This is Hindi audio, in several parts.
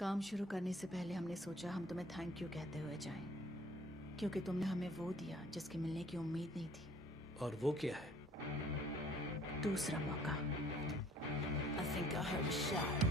काम शुरू करने से पहले हमने सोचा हम तुम्हें थैंक यू कहते हुए जाएँ, क्योंकि तुमने हमें वो दिया जिसके मिलने की उम्मीद नहीं थी और वो क्या है दूसरा मौका I think I heard a shot.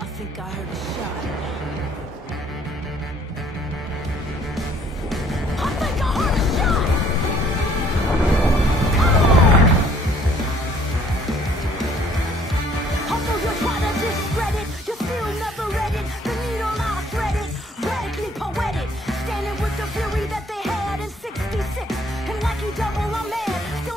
I think I heard a shot.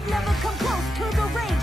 They've never come close to the ring.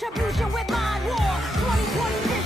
retribution with my war. 2020